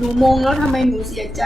หนูมองแล้วทำไมหนูเสียใจ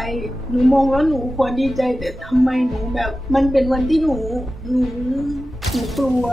หนูมองแล้วหนูควรดีใจ แต่ทำไมหนูแบบ มันเป็นวันที่หนูหนูหนูกลัว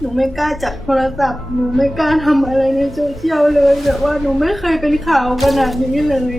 หนูไม่กล้าจับโทรศัพท์ หนูไม่กล้าทำอะไรในโซเชียลเลยแบบว่าหนูไม่เคยเป็นข่าวขนาดนี้เลย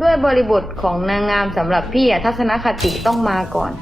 ด้วยบริบทของนางงามสำหรับพี่อะทัศนคติต้องมาก่อน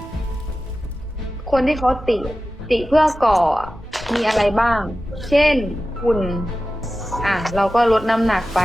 คนที่เขาติติเพื่อก่ออะมีอะไรบ้าง เช่นหุ่นอะ เราก็ลดน้ำหนักไป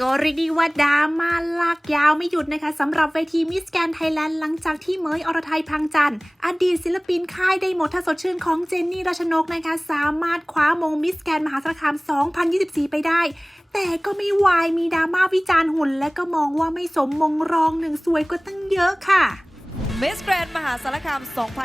ก็เรียกได้ว่าดราม่าลากยาวไม่หยุดนะคะสำหรับเวทีมิสแกนไทยแลนด์หลังจากที่เหมยอรไทยพังจันทร์อดีตศิลปินค่ายได้หมดถ้าสดชื่นของเจนนี่รัชนกนะคะ สามารถคว้ามงมิสแกนมหาสารคาม 2024 ไปได้ แต่ก็ไม่วายมีดราม่าวิจารณ์หุ่น และก็มองว่าไม่สมมงรองหนึ่งสวยกว่าตั้งเยอะค่ะเมสแกรนมหาสารคาม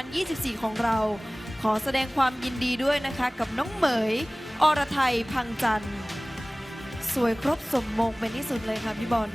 2024 ของเรา ขอแสดงความยินดีด้วยนะคะ กับน้องเหมยอรไทยพังจันทร์ สวยครบสมมงเป็นที่สุดเลยค่ะพี่บอล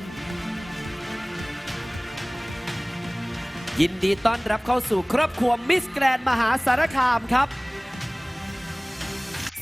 ยินดีต้อนรับเข้าสู่ครอบครัวมิสแกรนมหาสารคามครับ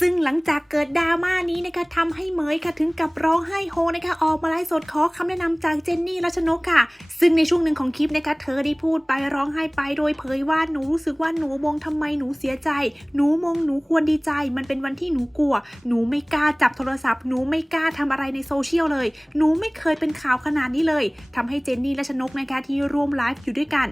ซึ่งหลังจากเกิดดราม่านี้นะคะทำให้เหมยค่ะถึงกับร้องไห้โฮนะคะออกมาไลฟ์สดขอคำแนะนำจากเจนนี่รัชนกค่ะ ซึ่งในช่วงหนึ่งของคลิปนะคะเธอได้พูดไปร้องไห้ไปโดยเผยว่าหนูรู้สึกว่าหนูมงทำไมหนูเสียใจ หนูมงหนูควรดีใจ มันเป็นวันที่หนูกลัว หนูไม่กล้าจับโทรศัพท์หนูไม่กล้าทำอะไรในโซเชียลเลย หนูไม่เคยเป็นข่าวขนาดนี้เลยทำให้เจนนี่รัชนกนะคะที่ร่วมไลฟ์อยู่ด้วยกัน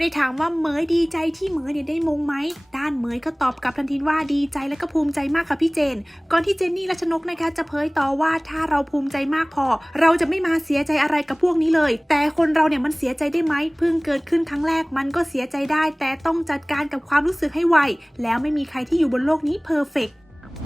ได้ถามว่าเหมยดีใจที่เหมยเนี่ยได้มงไหมด้านเหมยก็ตอบกลับทันทีว่าดีใจและก็ภูมิใจมากค่ะพี่เจน ก่อนที่เจนนี่รัชนกนะคะจะเผยต่อว่าถ้าเราภูมิใจมากพอ เราจะไม่มาเสียใจอะไรกับพวกนี้เลย แต่คนเราเนี่ยมันเสียใจได้ไหมเพิ่งเกิดขึ้นครั้งแรกมันก็เสียใจได้ แต่ต้องจัดการกับความรู้สึกให้ไวแล้วไม่มีใครที่อยู่บนโลกนี้เพอร์เฟก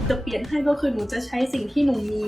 จะเปลี่ยนให้ก็คือหนูจะใช้สิ่งที่หนูมี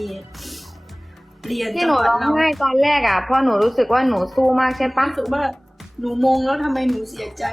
เปลี่ยนที่หนูจัร้องหวัดไห้ตอนแรกอะเพราะหนูรู้สึกว่าหนูสู้มากใช่ปะรู้สึกว่าหนูมองแล้วทำไมหนูเสียใจ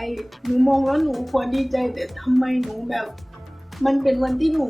หนูมองแล้วหนูควรดีใจแต่ทำไมหนูแบบ มันเป็นวันที่หนู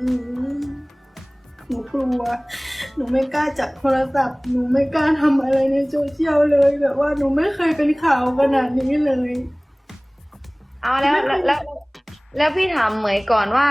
หนูหนูกลัว หนูไม่กล้าจับโทรศัพท์ หนูไม่กล้าทำอะไรในโซเชียลเลย แบบว่าหนูไม่เคยเป็นข่าวขนาดนี้เลย เอาแล้วแล้วแล้วแล้วพี่ถามเหมยก่อนว่า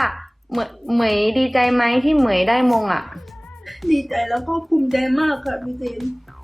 เหมยเหมยดีใจไหมที่เหมยได้มงอะ ดีใจแล้วก็ภูมิใจมากค่ะพี่เจน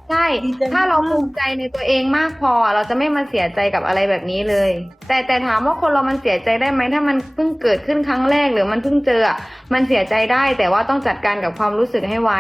ใช่ ดีใจถ้าเรามาก ภูมิใจในตัวเองมากพอ เราจะไม่มาเสียใจกับอะไรแบบนี้เลย แต่แต่ถามว่าคนเรามันเสียใจได้ไหมถ้ามันเพิ่งเกิดขึ้นครั้งแรกหรือมันเพิ่งเจออะมันเสียใจได้ แต่ว่าต้องจัดการกับความรู้สึกให้ไว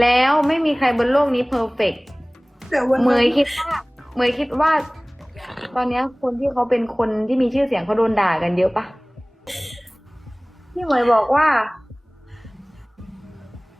แล้วไม่มีใครบนโลกนี้เพอร์เฟก แต่วันเหมนั้น ยคิดว่าเหมยคิดว่า ตอนเนี้ยคนที่เขาเป็นคนที่มีชื่อเสียงเขาโดนด่ากันเยอะปะที่เหมยบอกว่า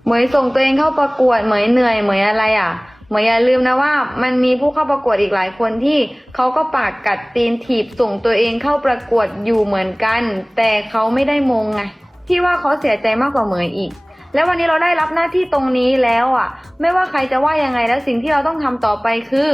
เหมยส่งตัวเองเข้าประกวดเหมยเหนื่อยเหมยอะไรอะเหมยอย่าลืมนะว่า มันมีผู้เข้าประกวดอีกหลายคนที่เขาก็ปากกัดตีนถีบส่งตัวเองเข้าประกวดอยู่เหมือนกัน แต่เขาไม่ได้มงไงพี่ว่าเขาเสียใจมากกว่าเหมยอีก แล้ววันนี้เราได้รับหน้าที่ตรงนี้แล้วอะ ไม่ว่าใครจะว่ายังไงแล้วสิ่งที่เราต้องทำต่อไปคือ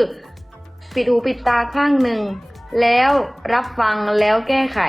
ปิดหูปิดตาข้างหนึ่งแล้วรับฟังแล้วแก้ไข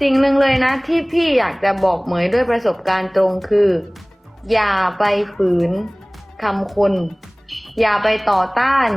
สิ่งหนึ่งเลยนะที่พี่อยากจะบอกเหมยด้วยประสบการณ์ตรงคือ อย่าไปฝืนคำคน อย่าไปต่อต้าน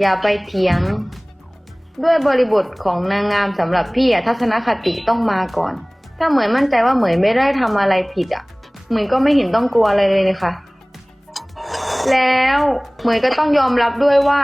อย่าไปเถียง ด้วยบริบทของนางงามสำหรับพี่อะทัศนคติต้องมาก่อน ถ้าเหมยมั่นใจว่าเหมยไม่ได้ทำอะไรผิดอะเหมยก็ไม่เห็นต้องกลัวอะไรเลยนะคะ แล้วเหมยก็ต้องยอมรับด้วยว่า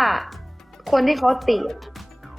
คนที่เขาติ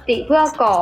ติเพื่อก่อ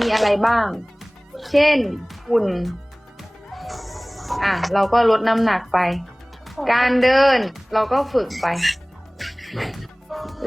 มีอะไรบ้าง เช่นหุ่นอะ เราก็ลดน้ำหนักไป การเดินเราก็ฝึกไป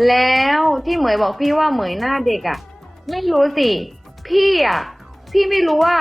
แล้วที่เหมยบอกพี่ว่าเหมยหน้าเด็กอะ่ะ ไม่รู้สิ พี่อะ่ะ พี่ไม่รู้ว่า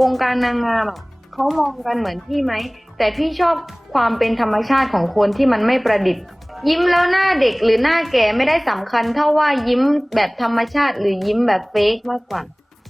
วงการนางงามอะเขามองกันเหมือนพี่ไหม แต่พี่ชอบความเป็นธรรมชาติของคนที่มันไม่ประดิษฐ์ ยิ้มแล้วหน้าเด็กหรือหน้าแก่ไม่ได้สำคัญ เท่าว่ายิ้มแบบธรรมชาติหรือยิ้มแบบเฟกมากกว่า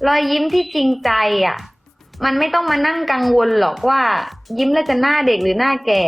รอยยิ้มที่จริงใจอะ มันไม่ต้องมานั่งกังวลหรอกว่า ยิ้มแล้วจะหน้าเด็กหรือหน้าแก่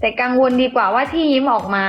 แต่กังวลดีกว่าว่าที่ยิ้มออกมา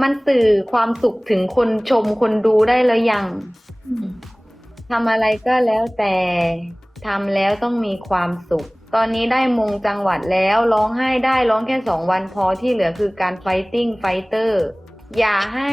มันสื่อความสุขถึงคนชมคนดูได้แล้วยังทำอะไรก็แล้วแต่ทำแล้วต้องมีความสุข ตอนนี้ได้มงจังหวัดแล้วร้องไห้ได้ร้องแค่สองวันพอที่เหลือคือการไฟติ้งไฟเตอร์อย่าให้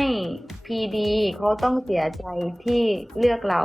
พีดีเขาต้องเสียใจที่เลือกเรา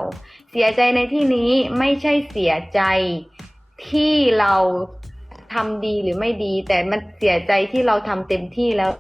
เสียใจในที่นี้ไม่ใช่เสียใจที่เรา ทำดีหรือไม่ดี แต่มันเสียใจที่เราทำเต็มที่แล้ว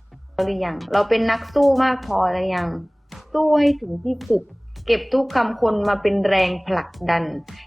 หรือยังเราเป็นนักสู้มากพอหรือยังสู้ให้ถึงที่สุด เก็บทุกคำคนมาเป็นแรงผลักดัน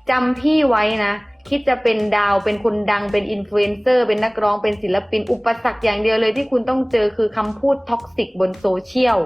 จำพี่ไว้นะ คิดจะเป็นดาวเป็นคนดังเป็นอินฟลูเอนเซอร์เป็นนักร้องเป็นศิลปิน อุปสรรคอย่างเดียวเลยที่คุณต้องเจอคือคำพูดท็อกซิกบนโซเชียล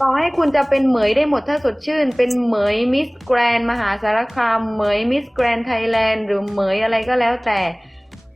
ต่อให้คุณจะเป็นเหมยได้หมดถ้าสดชื่น เป็นเหมยมิสแกรนมหาสารคามเหมยมิสแกรนไทยแลนด์หรือเหมยอะไรก็แล้วแต่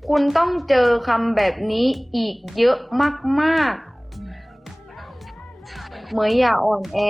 คุณต้องเจอคำแบบนี้อีกเยอะมากๆ เหมยอย่าอ่อนแอ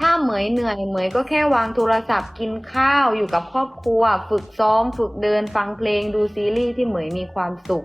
ถ้าเหมยเหนื่อยเหมยก็แค่วางโทรศัพท์กินข้าวอยู่กับครอบครัว ฝึกซ้อม ฝึกเดินฟังเพลงดูซีรีส์ที่เหมยมีความสุข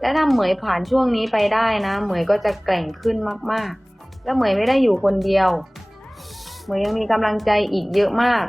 และถ้าเหมยผ่านช่วงนี้ไปได้นะ เหมยก็จะแกร่งขึ้นมากๆ แล้วเหมยไม่ได้อยู่คนเดียว เหมยยังมีกำลังใจอีกเยอะมาก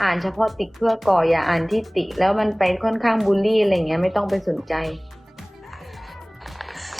อ่านเฉพาะติเพื่อก่ออย่าอ่านที่ติ แล้วมันไปค่อนข้างบูลลี่อะไรเงี้ยไม่ต้องไปสนใจ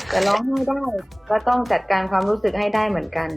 แต่ร้องไห้ได้ ก็ต้องจัดการความรู้สึกให้ได้เหมือนกัน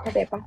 เข้าใจปะ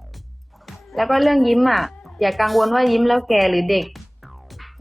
แล้วก็เรื่องยิ้มอะ อย่ากังวลว่ายิ้มแล้วแก่หรือเด็ก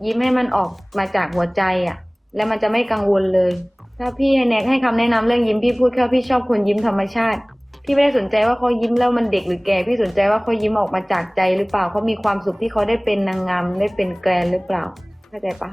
ยิ้มให้มันออกมาจากหัวใจอะ แล้วมันจะไม่กังวลเลย ถ้าพี่แนกให้คำแนะนำเรื่องยิ้มพี่พูดแค่พี่ชอบคนยิ้มธรรมชาติ พี่ไม่ได้สนใจว่าเขายิ้มแล้วมันเด็กหรือแก่ พี่สนใจว่าเขายิ้มออกมาจากใจหรือเปล่าเขามีความสุขที่เขาได้เป็นนางงามได้เป็นแกรนหรือเปล่าเข้าใจปะ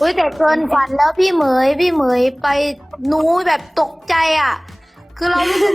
อุ้ยแต่เกินฝันแล้วพี่เหมยพี่เหมยไปหนูแบบตกใจอะ คือเรารู้สึก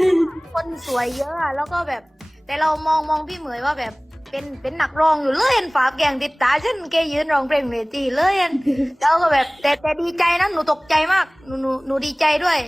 คนสวยเยอะอะแล้วก็แบบ แต่เรามองมองพี่เหมยว่าแบบเป็นเป็นนักร้องอยู่เลยเห็นฝาแกงติดตาฉันแกยืนร้องเพลงเวทีเลยเห็นแล้วก็แบบ แต่แต่ดีใจนะหนูตกใจมากหนูหนูหนูดีใจด้วย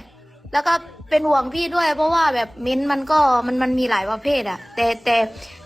แล้วก็ เป็นห่วงพี่ด้วย เพราะว่าแบบเม้นท์มันก็มันมันมีหลายประเภทอะแต่แต่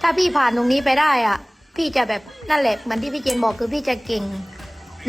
ถ้าพี่ผ่านตรงนี้ไปได้อะพี่จะแบบนั่นแหละเหมือนที่พี่เจนบอกคือพี่จะเก่ง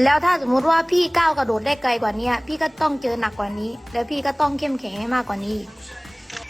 แล้วถ้าสมมุติว่าพี่ก้าวกระโดดได้ไกลกว่านี้พี่ก็ต้องเจอหนักกว่านี้ แล้วพี่ก็ต้องเข้มแข็งให้มากกว่านี้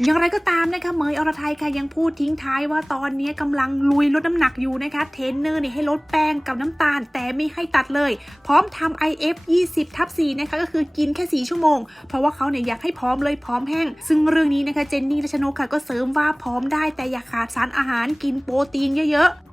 อย่างไรก็ตามนะคะเมยอรไทยค่ะยังพูดทิ้งท้ายว่าตอนนี้กำลังลุยลดน้ำหนักอยู่นะคะเทรนเนอร์เนี่ยให้ลดแป้งกับน้ำตาล แต่ไม่ให้ตัดเลย พร้อมทำ IF 20ทับ4นะคะก็คือกินแค่ 4 ชั่วโมง เพราะว่าเขาเนี่ยอยากให้พร้อมเลยพร้อมแห้ง ซึ่งเรื่องนี้นะคะเจนนี่รัชนกค่ะก็เสริมว่าพร้อมได้แต่อย่าขาดสารอาหารกินโปรตีนเยอะๆ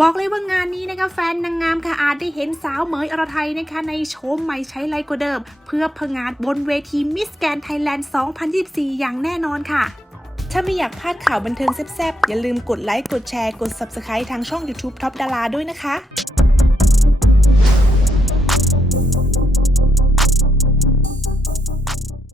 บอกเลยว่างานนี้นะคะแฟนนางงามค่ะอาจได้เห็นสาวเหมยอรไทยนะคะในโชมใหม่ใช้ไรกว่าเดิม เพื่อพงาดบนเวทีมิสแกนไทยแลนด์2024 อย่างแน่นอนค่ะ ถ้าไม่อยากพลาดข่าวบันเทิงแซ่บๆ อย่าลืมกดไลค์ กดแชร์ กด Subscribe ทางช่อง YouTube Top ดาราด้วยนะคะ